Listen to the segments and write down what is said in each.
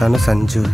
తను సంజు.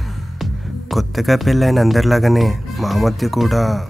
కొత్తగా పెళ్ళైన అందరిలాగానే మా మధ్య కూడా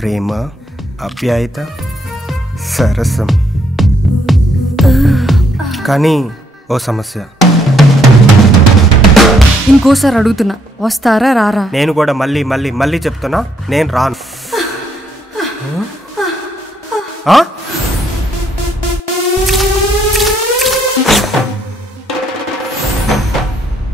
ప్రేమ ఆప్యాయత సరసం. కానీ ఓ సమస్య. ఇంకోసారి అడుగుతున్నా వస్తారా రారా? నేను కూడా మళ్ళీ మళ్ళీ మళ్ళీ చెప్తున్నా నేను రాను.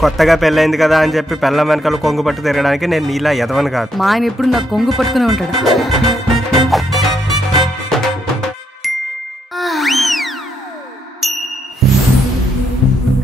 కొత్తగా పెళ్ళైంది కదా అని చెప్పి పెళ్ళ వెనకాల కొంగు పట్టు తిరగడానికి నేను నీలా ఎదవను కాదు. మా ఆయన ఎప్పుడు నాకు కొంగు పట్టుకునే ఉంటాడు.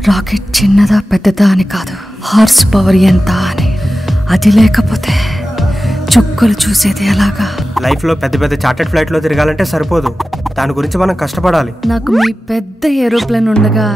రాకెట్ చిన్నదా పెద్దదా అని కాదు. హార్స్ పవర్ ఎంత అని. అది లేకపోతే చుక్కలు చూసేది ఎలాగా? లైఫ్లో పెద్ద పెద్ద చార్టెడ్ ఫ్లైట్లో తిరగాలంటే సరిపోదు. దాని గురించి మనం కష్టపడాలి. నాకు మీ పెద్ద ఏరోప్లేన్ ఉండగా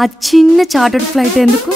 ఆ చిన్న చార్టర్డ్ ఫ్లైట్ ఎందుకు?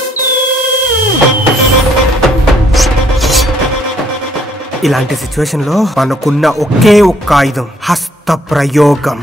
ఇలాంటి సిచ్యువేషన్లో మనకున్న ఒకే ఒక్క ఆయుధం హస్త ప్రయోగం.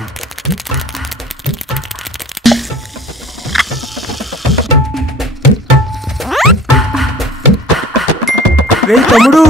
రే తమ్ముడు!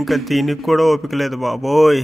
ఇంకా దీనికి కూడా ఓపిక లేదు బాబోయ్.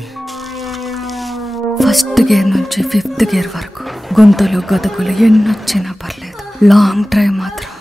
ఫస్ట్ గేర్ నుంచి ఫిఫ్త్ గేర్ వరకు గొంతులు గతుకులు ఎన్నొచ్చినా పర్లేదు. లాంగ్ డ్రైవ్ మాత్రం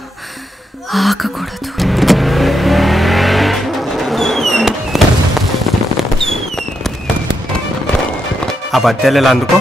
ఆగకూడదు. ఆ బత్యాలు ఇలా అందుకో?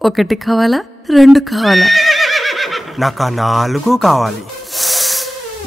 ఒకటి కావాలా? రెండు కావాలా? నాకు ఆ నాలుగు కావాలి.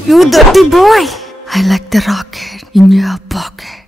You dirty boy I like the rocket in your pocket